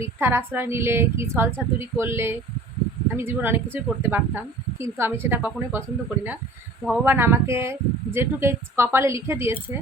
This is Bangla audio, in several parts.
মিথ্যার আশ্রয় নিলে কি ছলছাতুরি করলে? আমি জীবন অনেক কিছুই করতে পারতাম, কিন্তু আমি সেটা কখনোই পছন্দ করি না। ভগবান আমাকে যেটুকু কপালে লিখে দিয়েছে,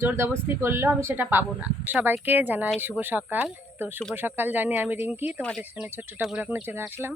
জোর করলেও আমি সেটা পাবো না। সবাইকে জানাই শুভ সকাল। তো শুভ সকাল জানি আমি রিঙ্কি, তোমাদের সামনে ছোট্টটা বুড়াকুনে চলে আসলাম।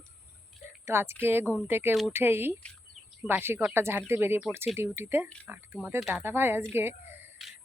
তো আজকে ঘুম থেকে উঠেই বাসি ঘরটা ঝাড় দিয়ে বেরিয়ে পড়ছি ডিউটিতে। আর তোমাদের দাদা ভাই আজকে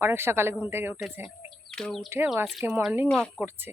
অনেক সকালে ঘুম থেকে উঠেছে। তো উঠে ও আজকে মর্নিং ওয়াক করছে।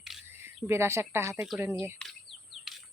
বেরাস একটা হাতে করে নিয়ে।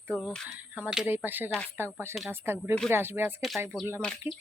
তো আমাদের এই পাশের রাস্তা, ও পাশের রাস্তা ঘুরে ঘুরে আসবে আজকে, তাই বললাম আর কি।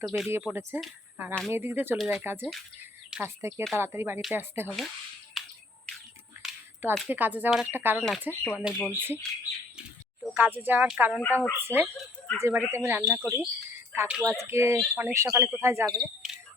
তো বেরিয়ে পড়েছে। আর আমি এদিক দিয়ে চলে যাই কাজে। কাজ থেকে তাড়াতাড়ি বাড়িতে আসতে হবে। তো আজকে কাজে যাওয়ার একটা কারণ আছে, তোমাদের বলছি। তো কাজে যাওয়ার কারণটা হচ্ছে, যে বাড়িতে আমি রান্না করি, কাকু আজকে অনেক সকালে কোথায় যাবে?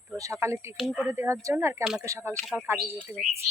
তো সকালে টিফিন করে দেওয়ার জন্য আর কি আমাকে সকাল সকাল কাজে যেতে হচ্ছে।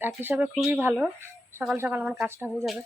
এক হিসাবে খুবই ভালো। সকাল সকাল আমার কাজটা হয়ে যাবে।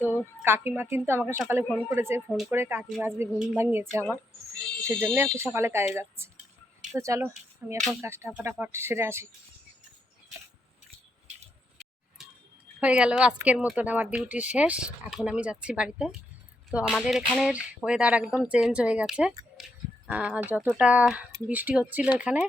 তো কাকিমা কিন্তু আমাকে সকালে ফোন করেছে। ফোন করে কাকিমা আজকে ঘুম ভাঙিয়েছে আমার। সেজন্য আর কি সকালে কাজে যাচ্ছে। তো চলো, আমি এখন কাজটা ফটাফট সেরে আসি। হয়ে গেল, আজকের মতন আমার ডিউটি শেষ। এখন আমি যাচ্ছি বাড়িতে। তো আমাদের এখানের ওয়েদার একদম চেঞ্জ হয়ে গেছে। যতটা বৃষ্টি হচ্ছিল এখানে,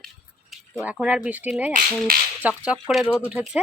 তো এখন আর বৃষ্টি নেই। এখন চকচক করে রোদ উঠেছে।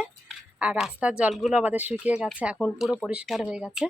আর রাস্তার জলগুলো আমাদের শুকিয়ে গেছে এখন পুরো পরিষ্কার হয়ে গেছে।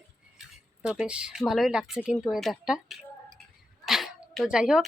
তো বেশ ভালোই লাগছে কিন্তু ওয়েদারটা তো যাই হোক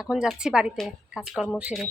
এখন যাচ্ছি বাড়িতে কাজকর্ম সেরে।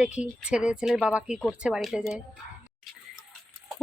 দেখি ছেলে ছেলের বাবা কি করছে বাড়িতে যে।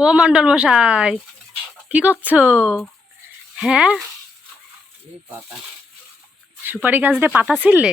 ও মন্ডল মশাই কি করছ? হ্যাঁ? সুপারি গাছ দিয়ে পাতা ছিললে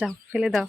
যাও ফেলে দাও।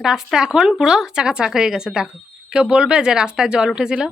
রাস্তা এখন পুরো চাকাচাক হয়ে গেছে দেখো। কেউ বলবে যে রাস্তায় জল উঠেছিল?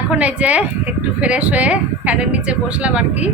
এখন এই যে একটু ফ্রেশ হয়ে ফ্যানের নিচে বসলাম আর কি।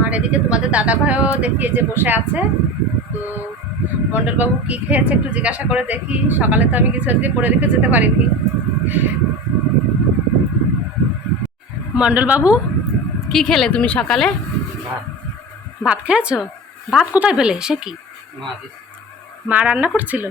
আর এদিকে তোমাদের দাদা ভাইও দেখি এই যে বসে আছে। তো মণ্ডলবাবু কী খেয়েছে একটু জিজ্ঞাসা করে দেখি। সকালে তো আমি কিছু আজকে করে রেখে যেতে পারিনি। মণ্ডলবাবু কি খেলে তুমি সকালে? ভাত খেয়েছো? ভাত কোথায় পেলে? সে কি? মা রান্না করছিল?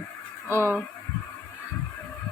ও।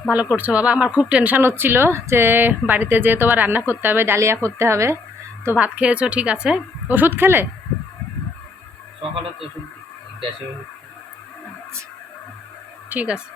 ভালো করছ বাবা আমার খুব টেনশন হচ্ছিল যে বাড়িতে যেয়ে তোমার রান্না করতে হবে ডালিয়া করতে হবে তো ভাত খেয়েছো ঠিক আছে। ওষুধ খেলে? সকালে তো ওষুধ ঠিক আছে।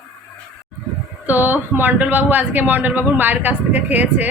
তো মণ্ডলবাবু আজকে মণ্ডলবাবুর মায়ের কাছ থেকে খেয়েছে।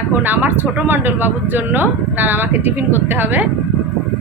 এখন আমার ছোট মণ্ডলবাবুর জন্য আমাকে টিফিন করতে হবে।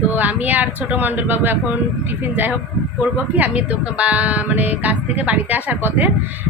তো আমি আর ছোট মণ্ডলবাবু এখন টিফিন যাই হোক করব কি, আমি তো বা মানে কাজ থেকে বাড়িতে আসার পথে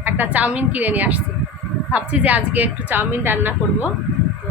একটা চাউমিন কিনে নিয়ে আসছি। ভাবছি যে আজকে একটু চাউমিন রান্না করব। তো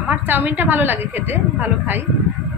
আমার চাউমিনটা ভালো লাগে খেতে, ভালো খাই।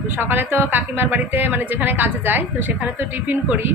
তো সকালে তো কাকিমার বাড়িতে মানে যেখানে কাজে যাই, তো সেখানে তো টিফিন করি।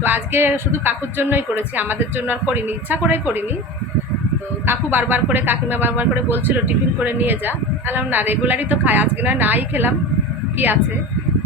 তো আজকে শুধু কাকুর জন্যই করেছি, আমাদের জন্য আর করিনি, ইচ্ছা করেই করিনি। তো কাকু বারবার করে, কাকিমা বারবার করে বলছিল, টিফিন করে নিয়ে যা। তাহলে না রেগুলারই তো খাই, আজকে না নাই খেলাম। কি আছে?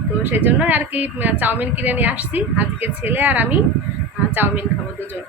তো সেই জন্যই আর কি চাউমিন কিনে নিয়ে আসছি। আজকে ছেলে আর আমি চাউমিন খাব দুজন।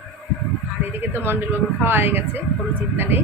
আর এদিকে তো মণ্ডলবাবুর খাওয়া হয়ে গেছে, কোনো চিন্তা নেই।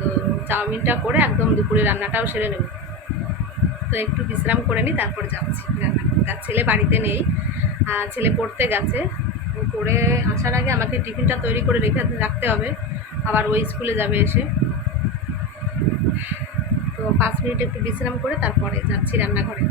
তো চাউমিনটা করে একদম দুপুরে রান্নাটাও সেরে নেব। তো একটু বিশ্রাম করে নিই, তারপর যাচ্ছি রান্না ছেলে বাড়িতে নেই ছেলে পড়তে গেছে। পড়ে আসার আগে আমাকে টিফিনটা তৈরি করে রেখে রাখতে হবে। আবার ওই স্কুলে যাবে এসে। তো পাঁচ মিনিট একটু বিশ্রাম করে তারপরে যাচ্ছি রান্নাঘরে।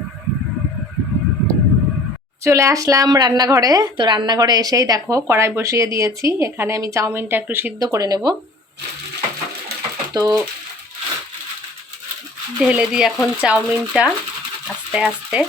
চলে আসলাম রান্নাঘরে। তো রান্নাঘরে এসেই দেখো, কড়াই বসিয়ে দিয়েছি। এখানে আমি চাউমিনটা একটু সিদ্ধ করে নেব। তো ঢেলে দিই এখন চাউমিনটা আস্তে আস্তে।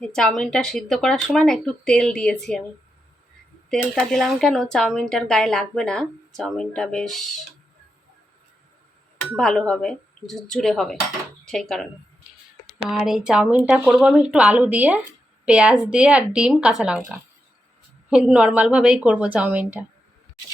এই চাউমিনটা সিদ্ধ করার সময় না একটু তেল দিয়েছি আমি। তেলটা দিলাম কেন? চাউমিনটার গায়ে লাগবে না। চাউমিনটা বেশ ভালো হবে, ঝুরঝুরে হবে, সেই কারণে। আর এই চাউমিনটা করব আমি একটু আলু দিয়ে, পেঁয়াজ দিয়ে আর ডিম, কাঁচা লঙ্কা। নর্মালভাবেই করব চাউমিনটা।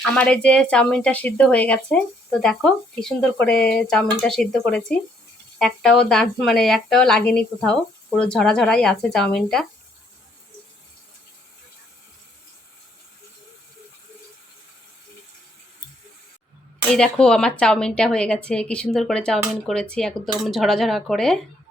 আমার এই যে চাউমিনটা সিদ্ধ হয়ে গেছে, তো দেখো কি সুন্দর করে চাউমিনটা সিদ্ধ করেছি। একটাও দান মানে একটাও লাগেনি কোথাও, পুরো ঝরা ঝরাই আছে চাউমিনটা। এই দেখো আমার চাউমিনটা হয়ে গেছে, কি সুন্দর করে চাউমিন করেছি, একদম ঝরা ঝরা করে।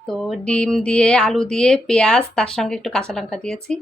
তো ডিম দিয়ে, আলু দিয়ে, পেঁয়াজ, তার সঙ্গে একটু কাঁচা লঙ্কা দিয়েছি।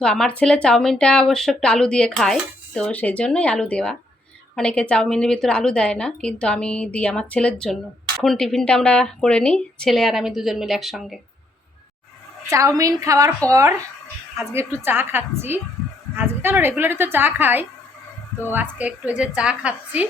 তো আমার ছেলে চাউমিনটা অবশ্য একটু আলু দিয়ে খায়, তো সেই জন্যই আলু দেওয়া। অনেকে চাউমিনের ভিতরে আলু দেয় না, কিন্তু আমি দিই আমার ছেলের জন্য। এখন টিফিনটা আমরা করে নিই, ছেলে আর আমি দুজন মিলে একসঙ্গে। চাউমিন খাওয়ার পর আজকে একটু চা খাচ্ছি। আজকে কেন রেগুলারই তো চা খাই, তো আজকে একটু ওই যে চা খাচ্ছি।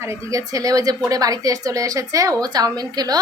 আর এদিকে ছেলে ওই যে পড়ে বাড়িতে চলে এসেছে, ও চাউমিন খেলো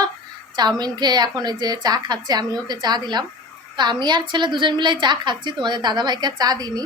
চাউমিন খেয়ে এখন ওই যে চা খাচ্ছে, আমি ওকে চা দিলাম। তো আমি আর ছেলে দুজন মিলেই চা খাচ্ছি, তোমাদের দাদাভাইকে চা দিইনি।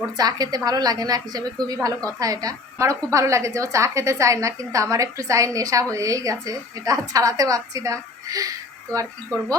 ওর চা খেতে ভালো লাগে না, হিসেবে খুবই ভালো কথা এটা। আমারও খুব ভালো লাগে যে ও চা খেতে চায় না, কিন্তু আমার একটু চায়ের নেশা হয়েই গেছে, এটা ছাড়াতে পারছি না। তো আর কি করব?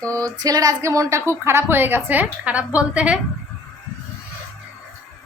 তো ছেলের আজকে মনটা খুব খারাপ হয়ে গেছে, খারাপ বলতে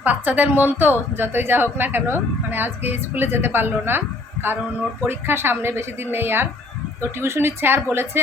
বাচ্চাদের মন তো যতই যা হোক না কেন মানে আজকে স্কুলে যেতে পারল না, কারণ ওর পরীক্ষা সামনে বেশি দিন নেই আর। তো টিউশনির স্যার বলেছে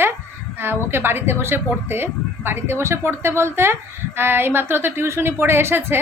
ওকে বাড়িতে বসে পড়তে। বাড়িতে বসে পড়তে বলতে এইমাত্র তো টিউশনি পড়ে এসেছে,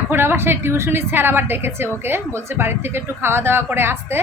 এখন আবার সেই টিউশনির স্যার আবার ডেকেছে ওকে, বলছে বাড়ির থেকে একটু খাওয়া দাওয়া করে আসতে,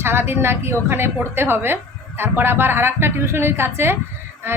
সারাদিন নাকি ওখানে পড়তে হবে। তারপর আবার আর একটা টিউশনির কাছে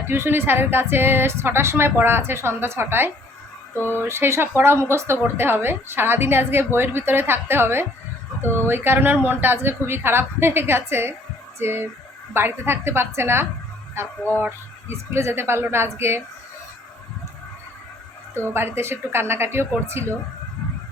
টিউশনি স্যারের কাছে ছটার সময় পড়া আছে, সন্ধ্যা ছটায়। তো সেই সব পড়াও মুখস্থ করতে হবে। সারাদিন আজকে বইয়ের ভিতরে থাকতে হবে। তো ওই কারণে ওর মনটা আজকে খুবই খারাপ হয়ে গেছে যে বাড়িতে থাকতে পারছে না। তারপর স্কুলে যেতে পারল না আজকে। তো বাড়িতে এসে একটু কান্নাকাটিও করছিল।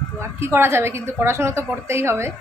তো আর কী করা যাবে কিন্তু পড়াশোনা তো করতেই হবে।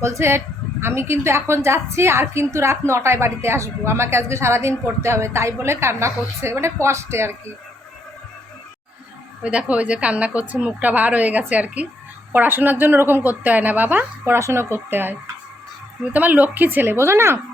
বলছে, আমি কিন্তু এখন যাচ্ছি, আর কিন্তু রাত নটায় বাড়িতে আসব। আমাকে আজকে সারাদিন পড়তে হবে। তাই বলে কান্না করছে মানে কষ্টে আর কি। ওই দেখো, ওই যে কান্না করছে, মুখটা ভার হয়ে গেছে আর কি। পড়াশোনার জন্য ওরকম করতে হয় না, বাবা। পড়াশোনা করতে হয়। তুমি তোমার লক্ষ্মী ছেলে, বোঝো না?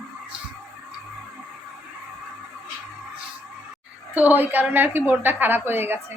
তো ওই কারণে আর কি মনটা খারাপ হয়ে গেছে।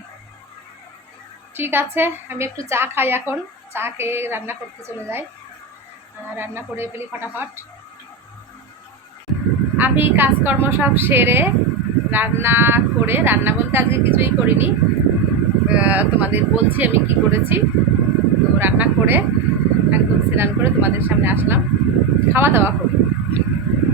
ঠিক আছে, আমি একটু চা খাই এখন। চা খেয়ে রান্না করতে চলে যাই। রান্না করে ফেলি ফটাফট। আমি কাজকর্ম সব সেরে রান্না করে, রান্না বলতে আজকে কিছুই করিনি। তোমাদের বলছি আমি কি করেছি। তো রান্না করে, একদম স্নান করে তোমাদের সামনে আসলাম। খাওয়া দাওয়া করি।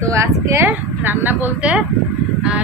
তো আজকে রান্না বলতে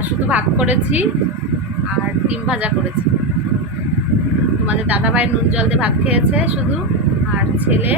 শুধু ভাত করেছি আর ডিম ভাজা করেছি। তোমাদের দাদাভাই নুন জল দিয়ে ভাত খেয়েছে শুধু, আর ছেলে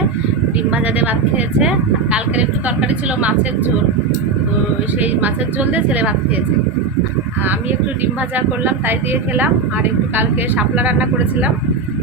ডিম ভাজা দিয়ে ভাত খেয়েছে। কালকের একটু তরকারি ছিল মাছের ঝোল, তো সেই মাছের ঝোল দিয়ে ছেলে ভাত খেয়েছে। আমি একটু ডিম ভাজা করলাম, তাই দিয়ে খেলাম, আর একটু কালকে শাপলা রান্না করেছিলাম,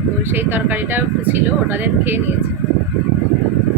তো সেই তরকারিটাও একটু ছিল, ওটা দিয়ে খেয়ে নিয়েছে।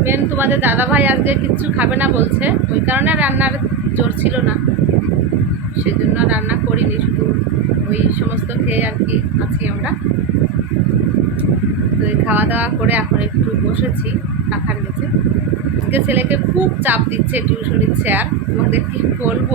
মেন তোমাদের দাদাভাই আজকে কিচ্ছু খাবে না বলছে, ওই কারণে রান্নার জোর ছিল না। সেই জন্য রান্না করিনি, শুধু ওই সমস্ত খেয়ে আর কি আছি আমরা। তো খাওয়া দাওয়া করে এখন একটু বসেছি পাখার নিচে। আজকে ছেলেকে খুব চাপ দিচ্ছে টিউশন টিউশনির স্যার তোমাদের কি বলব?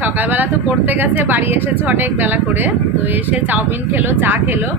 সকালবেলা তো পড়তে গেছে, বাড়ি এসেছে অনেক বেলা করে। তো এসে চাউমিন খেলো, চা খেলো,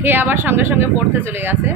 খেয়ে আবার সঙ্গে সঙ্গে পড়তে চলে গেছে।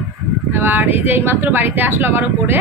আবার এই যে এইমাত্র বাড়িতে আসলো আবারও পড়ে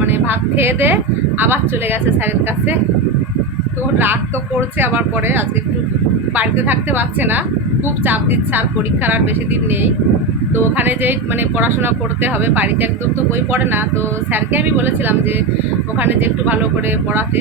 মানে ভাত খেয়ে দে, আবার চলে গেছে স্যারের কাছে। তো রাগ তো করছে আবার পরে, আজকে একটু বাড়িতে থাকতে পারছে না। খুব চাপ দিচ্ছে, আর পরীক্ষার আর বেশি দিন নেই। তো ওখানে যে মানে পড়াশোনা করতে হবে, বাড়িতে একদম তো বই পড়ে না। তো স্যারকে আমি বলেছিলাম যে, ওখানে যে একটু ভালো করে পড়াতে।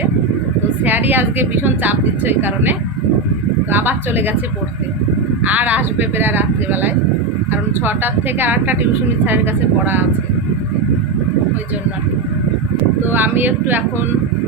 তো স্যারই আজকে ভীষণ চাপ দিচ্ছে ওই কারণে। তো আবার চলে গেছে পড়তে। আর আসবে প্রায় রাত্রিবেলায়। কারণ ছটার থেকে একটা টিউশনি স্যারের কাছে পড়া আছে। ওই জন্য তো আমি একটু এখন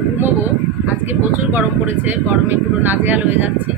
ঘুমোবো। আজকে প্রচুর গরম পড়েছে, গরমে পুরো নাজেহাল হয়ে যাচ্ছি।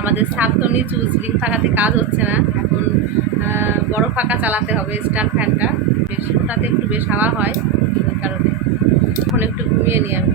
আমাদের ছাদ তো নিচু, স্লিং ফাঁকাতে কাজ হচ্ছে না। এখন বড় ফাঁকা চালাতে হবে স্টার ফ্যানটা। বেশ, ওটাতে একটু বেশ হাওয়া হয় কারণে। এখন একটু ঘুমিয়ে নিই আমি।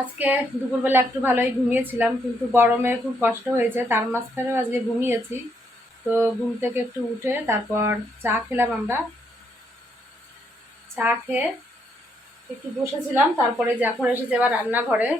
আজকে দুপুরবেলা একটু ভালোই ঘুমিয়েছিলাম, কিন্তু গরমে খুব কষ্ট হয়েছে। তার মাঝখানেও আজকে ঘুমিয়েছি। তো ঘুম থেকে একটু উঠে তারপর চা খেলাম আমরা। চা খেয়ে একটু বসেছিলাম, তারপরে যে এখন এসেছে এবার রান্নাঘরে।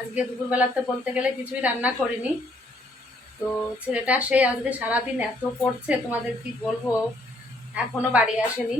আজকে দুপুরবেলাতে বলতে গেলে কিছুই রান্না করিনি। তো ছেলেটা, সে আজকে সারাদিন এত পড়ছে, তোমাদের কি বলব? এখনও বাড়ি আসেনি।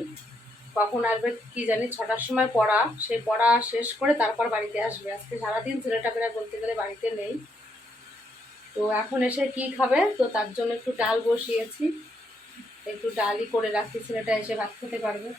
কখন আসবে কি জানি, ছটার সময় পড়া। সেই পড়া শেষ করে তারপর বাড়িতে আসবে। আজকে সারাদিন ছেলেটা প্রায় বলতে গেলে বাড়িতে নেই। তো এখন এসে কি খাবে? তো তার জন্য একটু ডাল বসিয়েছি। একটু ডালই করে রাখছি ছেলেটা এসে ভাত খেতে পারবে।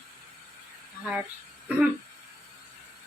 আর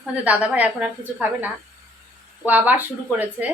আমাদের দাদা ভাই এখন আর কিছু খাবে না, ও আবার শুরু করেছে।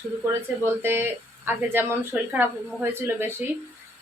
শুরু করেছে বলতে আগে যেমন শরীর খারাপ হয়েছিল বেশি,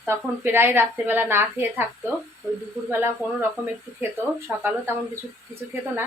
তখন প্রায় রাত্রেবেলা না খেয়ে থাকতো। ওই দুপুরবেলা কোনো রকম একটু খেত, সকালও তেমন কিছু কিছু খেত না।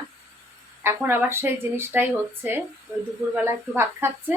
এখন আবার সেই জিনিসটাই হচ্ছে, ওই দুপুরবেলা একটু ভাত খাচ্ছে,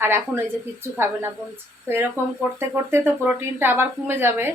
আর এখন ওই যে কিচ্ছু খাবে না বলছে। তো এরকম করতে করতে তো প্রোটিনটা আবার কমে যাবে,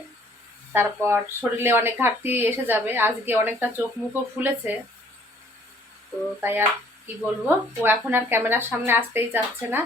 তারপর শরীরে অনেক ঘাটতি এসে যাবে। আজকে অনেকটা চোখ মুখও ফুলেছে। তো তাই আর কি বলব? ও এখন আর ক্যামেরার সামনে আসতেই চাচ্ছে না।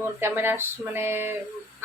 ওর ক্যামেরা মানে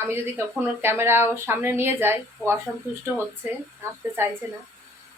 আমি যদি কখনো ওর ক্যামেরা ওর সামনে নিয়ে যাই, ও অসন্তুষ্ট হচ্ছে, আসতে চাইছে না।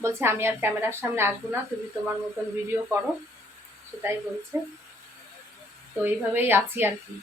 বলছে, আমি আর ক্যামেরার সামনে আসব না, তুমি তোমার মতন ভিডিও করো। সেটাই বলছে। তো এইভাবেই আছি আর কি।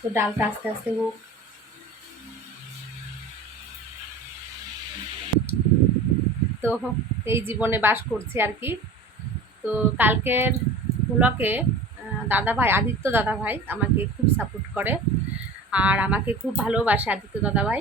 তো ডালটা আস্তে আস্তে হোক। তো এই জীবনে বাস করছি আর কি। তো কালকের ব্লকে দাদা ভাই আদিত্য দাদা ভাই আমাকে খুব সাপোর্ট করে আর আমাকে খুব ভালোবাসে আদিত্য দাদা ভাই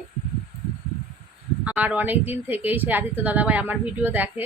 আমার অনেক দিন থেকেই সে আদিত্য দাদা ভাই আমার ভিডিও দেখে।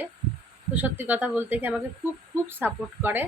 তো সত্যি কথা বলতে কি আমাকে খুব খুব সাপোর্ট করে।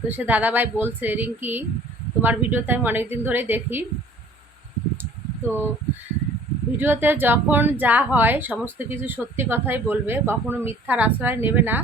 তো সে দাদাভাই বলছে, রিঙ্কি, তোমার ভিডিওতে আমি অনেক দিন ধরেই দেখি। তো ভিডিওতে যখন যা হয়, সমস্ত কিছু সত্যি কথাই বলবে, কখনো মিথ্যার আশ্রয় নেবে না।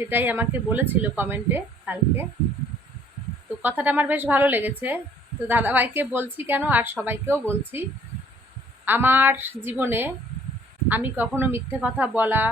সেটাই আমাকে বলেছিল কমেন্টে কালকে। তো কথাটা আমার বেশ ভালো লেগেছে। তো দাদাভাইকে বলছি কেন আর সবাইকেও বলছি, আমার জীবনে আমি কখনো মিথ্যে কথা বলা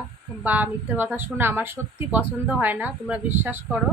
বা মিথ্যে কথা শোনা আমার সত্যি পছন্দ হয় না, তোমরা বিশ্বাস করো।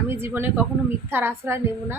আমি জীবনে কখনো মিথ্যার আশ্রয় নেব না।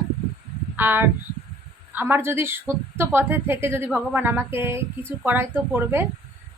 আর আমার যদি সত্য পথে থেকে যদি ভগবান আমাকে কিছু করাই তো করবে,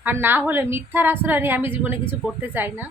আর না হলে মিথ্যার আশ্রয় নিয়ে আমি জীবনে কিছু করতে চাই না।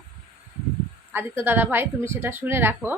আদিত্য দাদা ভাই, তুমি সেটা শুনে রাখো।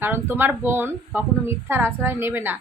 কারণ তোমার বোন কখনো মিথ্যার আশ্রয় নেবে না।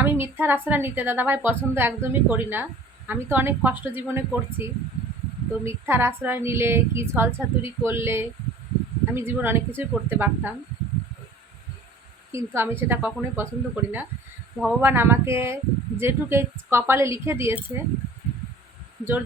আমি মিথ্যার আশ্রয় নিতে দাদা ভাই পছন্দ একদমই করি না। আমি তো অনেক কষ্ট জীবনে করছি। তো মিথ্যার আশ্রয় নিলে কি ছলছাতুরি করলে আমি জীবন অনেক কিছুই করতে পারতাম। কিন্তু আমি সেটা কখনোই পছন্দ করি না। ভগবান আমাকে যেটুকু কপালে লিখে দিয়েছে, জোর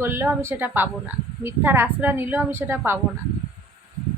করলেও আমি সেটা পাবো না। মিথ্যার আশ্রয় নিলেও আমি সেটা পাবো না।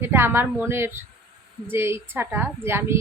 এটা আমার মনের যে ইচ্ছাটা যে আমি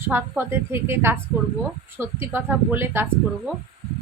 সৎ পথে থেকে কাজ করব, সত্যি কথা বলে কাজ করব,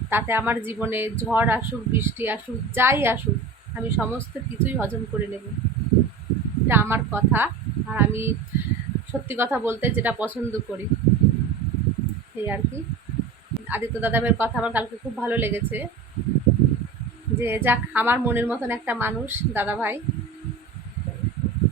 তাতে আমার জীবনে ঝড় আসুক, বৃষ্টি আসুক, যাই আসুক, আমি সমস্ত কিছুই হজম করে নেব। এটা আমার কথা, আর আমি সত্যি কথা বলতে যেটা পছন্দ করি। এই আর কি। আদিত্য দাদাবের কথা আমার কালকে খুব ভালো লেগেছে। যে যাক, আমার মনের মতন একটা মানুষ দাদা ভাই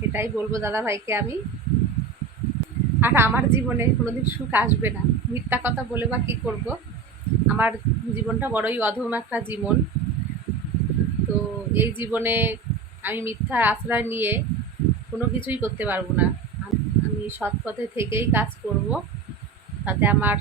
এটাই বলব দাদা ভাইকে আমি। আর আমার জীবনে কোনোদিন সুখ আসবে না। মিথ্যা কথা বলে বা কী করব? আমার জীবনটা বড়ই অধম একটা জীবন। তো এই জীবনে আমি মিথ্যার আশ্রয় নিয়ে কোনো কিছুই করতে পারব না। আমি সৎ পথে থেকেই কাজ করব। তাতে আমার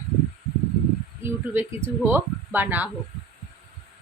ইউটিউবে কিছু হোক বা না হোক।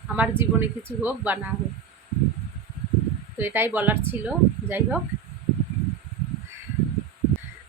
আমার জীবনে কিছু হোক বা না হোক। তো এটাই বলার ছিল। যাই হোক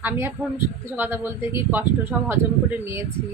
আমি এখন সত্যি কথা বলতে কি কষ্ট সব হজম করে নিয়েছি।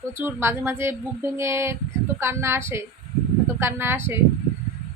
প্রচুর মাঝে মাঝে বুক ভেঙে এত কান্না আসে, এত কান্না আসে,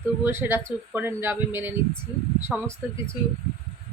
তবুও সেটা চুপ করে নীরবে মেনে নিচ্ছি। সমস্ত কিছু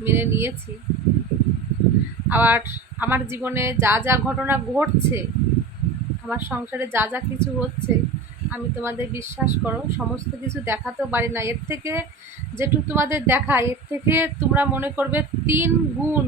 মেনে নিয়েছি। আবার আমার জীবনে যা যা ঘটনা ঘটছে, আমার সংসারে যা যা কিছু হচ্ছে আমি তোমাদের বিশ্বাস করো, সমস্ত কিছু দেখাতেও পারি না। এর থেকে যেটুকু তোমাদের দেখা, এর থেকে তোমরা মনে করবে তিন গুণ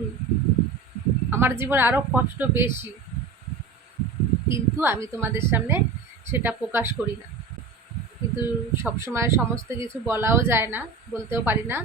আমার জীবনে আরও কষ্ট বেশি। কিন্তু আমি তোমাদের সামনে সেটা প্রকাশ করি না। কিন্তু সবসময় সমস্ত কিছু বলাও যায় না, বলতেও পারি না।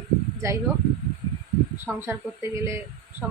যাই হোক, সংসার করতে গেলে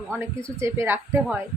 অনেক কিছু চেপে রাখতে হয়।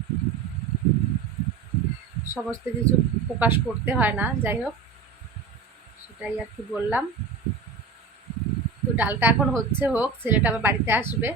সমস্ত কিছু প্রকাশ করতে হয় না। যাই হোক সেটাই আর কি বললাম। তো ডালটা এখন হচ্ছে হোক, ছেলেটা আবার বাড়িতে আসবে।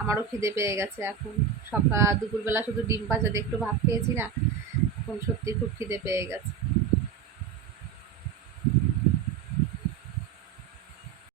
আমারও খিদে পেয়ে গেছে এখন। সকাল দুপুরবেলা শুধু ডিম ভাজা একটু ভাত খেয়েছি না, এখন সত্যি খুব খিদে পেয়ে গেছে।